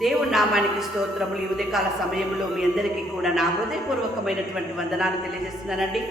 దేవుని నామానికి స్తోత్రములు. ఈ ఉదయకాల సమయంలో మీ అందరికీ కూడా నా హృదయపూర్వకమైనటువంటి వందనాలు తెలియజేస్తున్నానండి.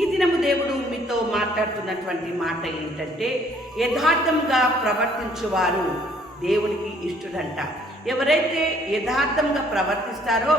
ఈ దినము దేవుడు మీతో మాట్లాడుతున్నటువంటి మాట ఏంటంటే యథార్థంగా ప్రవర్తించువారు దేవునికి ఇష్టడంట. ఎవరైతే యథార్థంగా ప్రవర్తిస్తారో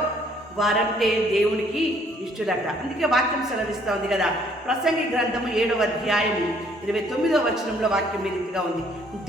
వారంటే దేవునికి ఇష్టులట అందుకే వాక్యం సెలవిస్తూ ఉంది కదా. ప్రసంగి గ్రంథము ఏడవ అధ్యాయము ఇరవై తొమ్మిదవ వచనంలో వాక్యం ఈ రీతిగా ఉంది.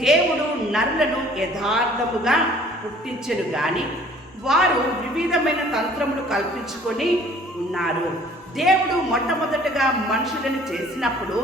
దేవుడు నరులను యథార్థముగా పుట్టించను కానీ వారు వివిధమైన తంత్రములు కల్పించుకొని ఉన్నారు. దేవుడు మొట్టమొదటగా మనుషులను చేసినప్పుడు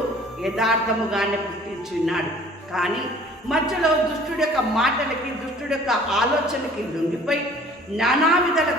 యథార్థముగానే పుట్టించున్నాడు. కానీ మధ్యలో దుష్టుడి యొక్క మాటలకి దుష్టుడి యొక్క ఆలోచనకి లొంగిపోయి నానా విధాల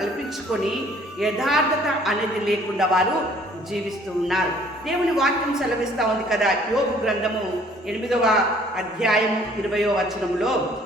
కల్పించుకొని యథార్థత అనేది లేకుండా వారు జీవిస్తూ ఉన్నారు. దేవుని వాక్యం సెలవిస్తూ ఉంది కదా యోగు గ్రంథము ఎనిమిదవ అధ్యాయం ఇరవయో వచనంలో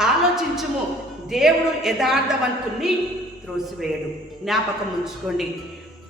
ఆలోచించుము దేవుడు యథార్థవంతుణ్ణి త్రోసివేయడు జ్ఞాపకం ఉంచుకోండి.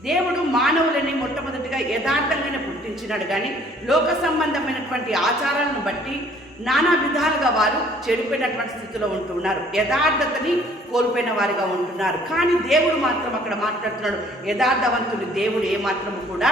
దేవుడు మానవులని మొట్టమొదటిగా యథార్థంగానే పుట్టించినాడు కానీ లోక సంబంధమైనటువంటి ఆచారాలను బట్టి నానా విధాలుగా వారు చెడిపోయినటువంటి స్థితిలో ఉంటున్నారు యథార్థతని కోల్పోయిన వారిగా ఉంటున్నారు. కానీ దేవుడు మాత్రం అక్కడ మాట్లాడుతున్నాడు. యథార్థవంతుడు దేవుడు ఏమాత్రము కూడా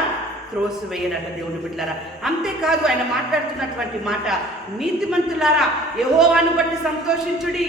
త్రోసివేయనట దేవుని బిడ్డలారా. అంతేకాదు ఆయన మాట్లాడుతున్నటువంటి మాట నీతిమంతులారా యహోవాను బట్టి సంతోషించుడి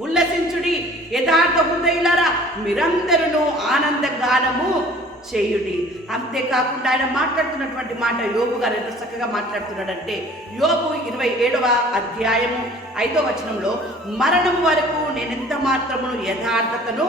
ఉల్లసించుడి యథార్థ హృదయులారా మీరందరూ ఆనందగానము చేయుడి. అంతేకాకుండా ఆయన మాట్లాడుతున్నటువంటి మాట యోగు గారు ఎంత చక్కగా మాట్లాడుతున్నాడంటే యోగు ఇరవై ఏడవ అధ్యాయము ఐదో వచనంలో మరణం వరకు నేను ఎంత మాత్రమును యథార్థతను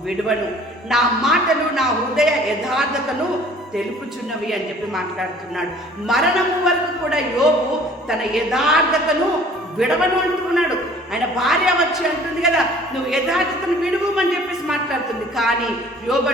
విడవను? నా మాటలు నా హృదయ యథార్థతను తెలుపుచున్నవి అని చెప్పి మాట్లాడుతున్నాడు. మరణము వరకు కూడా యోగు తన యథార్థతను విడవను అంటున్నాడు. ఆయన భార్య వచ్చి అంటుంది కదా నువ్వు యథార్థతను విడువమని చెప్పేసి మాట్లాడుతుంది. కానీ యోగు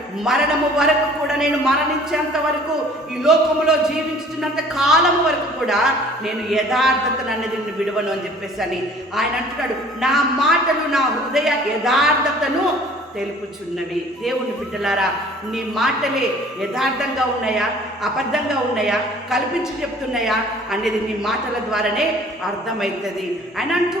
మరణము వరకు కూడా నేను మరణించేంత వరకు ఈ లోకములో జీవించుతున్నంత కాలము వరకు కూడా నేను యథార్థతను అన్నది నిన్ను విడవను అని చెప్పేసి అని ఆయన అంటున్నాడు. నా మాటలు నా హృదయ యథార్థతను తెలుపుచున్నవి. దేవుని బిడ్డలారా నీ మాటలే యథార్థంగా ఉన్నాయా? అబద్ధంగా ఉన్నాయా? కల్పించి చెప్తున్నాయా? అనేది నీ మాటల ద్వారానే అర్థమవుతుంది ఆయన అంటూ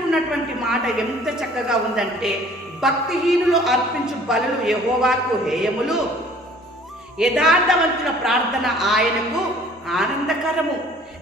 ఉన్నటువంటి మాట ఎంత చక్కగా ఉందంటే భక్తిహీనులు అర్పించు బలులు యహోవాకు హేయములు. యథార్థవంతుల ప్రార్థన ఆయనకు ఆనందకరము.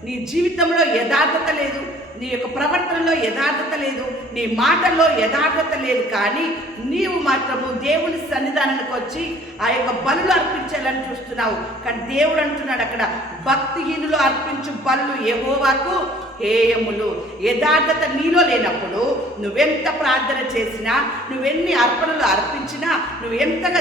నీ జీవితంలో యథార్థత లేదు. నీ యొక్క ప్రవర్తనలో యథార్థత లేదు నీ మాటల్లో యథార్థత లేదు కానీ నీవు మాత్రము దేవుని సన్నిధానానికి వచ్చి ఆ యొక్క బలులు అర్పించాలని చూస్తున్నావు. కానీ దేవుడు అంటున్నాడు అక్కడ భక్తిహీనులు అర్పించు బలులు యెహోవాకు హేయములు. యథార్థత నీలో లేనప్పుడు నువ్వెంత ప్రార్థన చేసినా నువ్వెన్ని అర్పణలు అర్పించినా నువ్వు ఎంతగా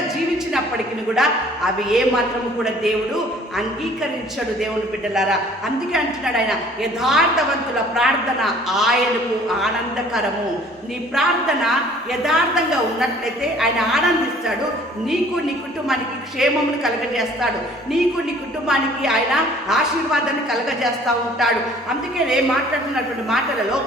జీవించినప్పటికీ కూడా అవి ఏ మాత్రము కూడా దేవుడు అంగీకరించాడు దేవుని బిడ్డలారా. అందుకే అంటున్నాడు ఆయన యథార్థవంతుల ప్రార్థన ఆయనకు ఆనందకరము. నీ ప్రార్థన యథార్థంగా ఉన్నట్లయితే ఆయన ఆనందిస్తాడు. నీకు నీ కుటుంబానికి క్షేమమును కలగజేస్తాడు. నీకు నీ కుటుంబానికి ఆయన ఆశీర్వాదాన్ని కలగజేస్తూ ఉంటాడు. అందుకే మాట్లాడుతున్నటువంటి మాటలలో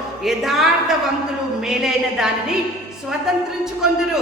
యథార్థవంతులు మేలైన దానిని స్వతంత్రించుకొందురు.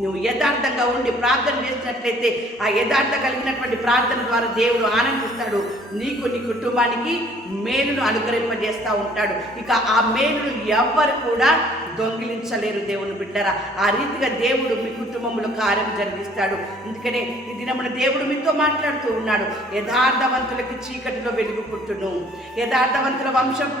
నువ్వు యథార్థంగా ఉండి ప్రార్థన చేసినట్లయితే ఆ యథార్థ కలిగినటువంటి ప్రార్థన ద్వారా దేవుడు ఆనందిస్తాడు. నీకు నీ కుటుంబానికి మేలును అనుగ్రహింపజేస్తూ ఉంటాడు. ఇక ఆ మేలును ఎవ్వరు కూడా దొంగిలించలేరు దేవుని బిడ్డరా. ఆ రీతిగా దేవుడు మీ కుటుంబంలో కార్యం జరిగిస్తాడు. అందుకనే ఈ దినమున దేవుడు మీతో మాట్లాడుతూ ఉన్నాడు. యథార్థవంతులకి చీకటిలో వెలుగు పుట్టును యథార్థవంతుల వంశపు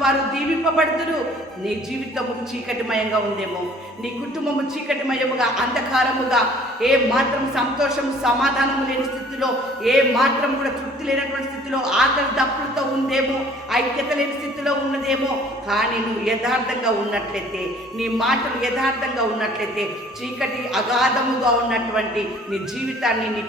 వారు దీవింపబడుతురు నీ జీవితము చీకటిమయంగా ఉందేమో. నీ కుటుంబము చీకటిమయముగా అంధకారముగా ఏ మాత్రం సంతోషం సమాధానము లేని స్థితిలో ఏ మాత్రం కూడా తృప్తి లేనటువంటి స్థితిలో ఆకలి దప్పులతో ఉందేమో ఐక్యత లేని స్థితిలో ఉన్నదేమో కానీ నువ్వు యథార్థంగా ఉన్నట్లయితే నీ మాటలు యథార్థంగా ఉన్నట్లయితే చీకటి అగాధముగా ఉన్నటువంటి నీ జీవితాన్ని నీ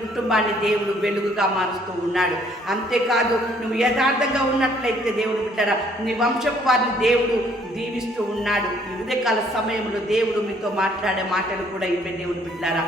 కుటుంబాన్ని దేవుడు వెలుగుగా మారుస్తూ ఉన్నాడు. అంతేకాదు నువ్వు యథార్థంగా ఉన్నట్లయితే దేవుడు బిడ్డరా నీ వంశపు వారిని దేవుడు దీవిస్తూ ఉన్నాడు. ఈ ఉదయకాల సమయంలో దేవుడు మీతో మాట్లాడే మాటలు కూడా ఇవే దేవుడు బిడ్డారా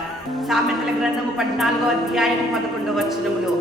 సామెతల గ్రంథము పద్నాలుగో అధ్యాయం పదకొండవ వచనములో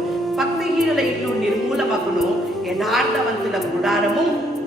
భక్తిహీనుల ఇల్లు నిర్మూలమగును యథార్థవంతుల గుడారము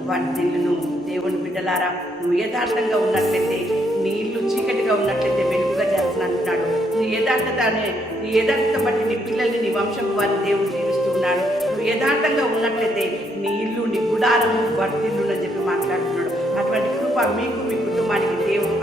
వర్ధిల్లును దేవుని బిడ్డలారా నువ్వు యథార్థంగా ఉన్నట్లయితే నీ ఇల్లు చీకటిగా ఉన్నట్లయితే వెలుగుగా చేస్తాను అంటున్నాడు. నీ యథార్థతనే నీ యథార్థత బట్టి నీ పిల్లల్ని నీ వంశం వారిని దేవుడు జీవిస్తున్నాడు నువ్వు యథార్థంగా ఉన్నట్లయితే నీ ఇల్లు నీ గుడారము వర్ధిల్లు అని చెప్పి మాట్లాడుతున్నాడు. అటువంటి కృప మీకు మీ కుటుంబానికి దేవుడు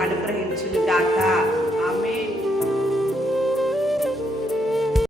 గాక.